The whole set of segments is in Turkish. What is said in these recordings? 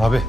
Abi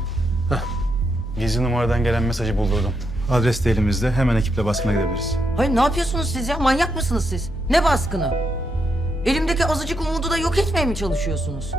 Gizli numaradan gelen mesajı buldurdum. adres de elimizde. Hemen ekiple baskına gidebiliriz. Hayır ne yapıyorsunuz siz ya? Manyak mısınız siz? Ne baskını? Elimdeki azıcık umudu da yok etmeye mi çalışıyorsunuz?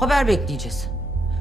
Haber bekleyeceğiz.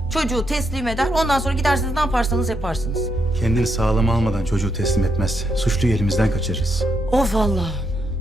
Çocuğu teslim eder, ondan sonra gidersiniz ne yaparsanız yaparsınız. Kendini sağlam almadan çocuğu teslim etmez. Suçluyu elimizden kaçırırız. Of Allah.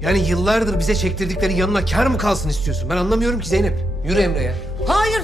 Yani yıllardır bize çektirdikleri yanına kar mı kalsın istiyorsun? Ben anlamıyorum ki Zeynep. Yürü Emre ya. Hayır,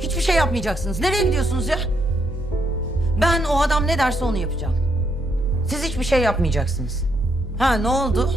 hiçbir şey yapmayacaksınız. Nereye gidiyorsunuz ya? Ben o adam ne derse onu yapacağım. Siz hiçbir şey yapmayacaksınız. Ha ne oldu?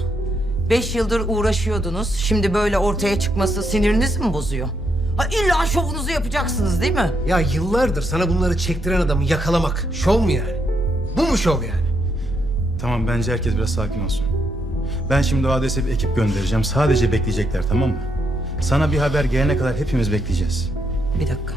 Beş yıldır uğraşıyordunuz. Şimdi böyle ortaya çıkması sinirinizi mi bozuyor? Ha illa şovunuzu yapacaksınız değil mi? Ya yıllardır sana bunları çektiren adamı yakalamak şov mu yani? Bu mu şov yani? Tamam bence herkes biraz sakin olsun. Ben şimdi o adrese bir ekip göndereceğim. Sadece bekleyecekler tamam mı? Sana bir haber gelene kadar hepimiz bekleyeceğiz. Bir dakika.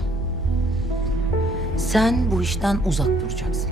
Sen bu işten uzak duracaksın.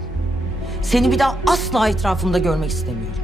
Seni bir daha asla etrafımda görmek istemiyorum.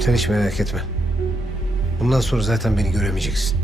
Sen hiç merak etme. Bundan sonra zaten beni göremeyeceksin.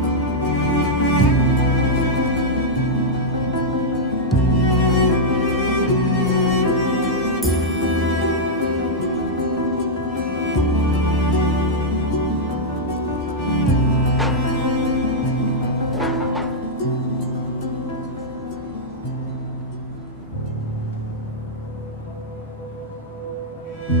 Hırsız.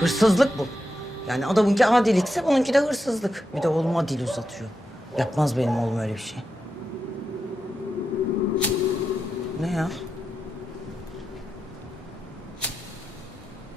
Hırsızlık bu. Yani adamınki adilikse onunki de hırsızlık. Bir de oğluma dil uzatıyor. Yapmaz benim oğlum öyle bir şey. Ne ya?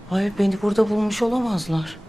Hayır beni burada bulmuş olamazlar.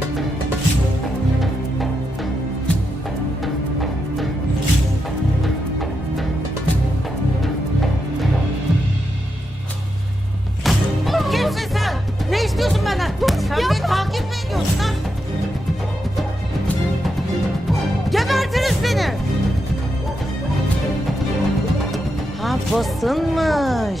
Basınmış.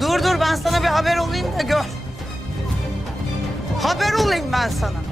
Dur dur ben sana bir haber olayım da gör. Haber olayım ben sana.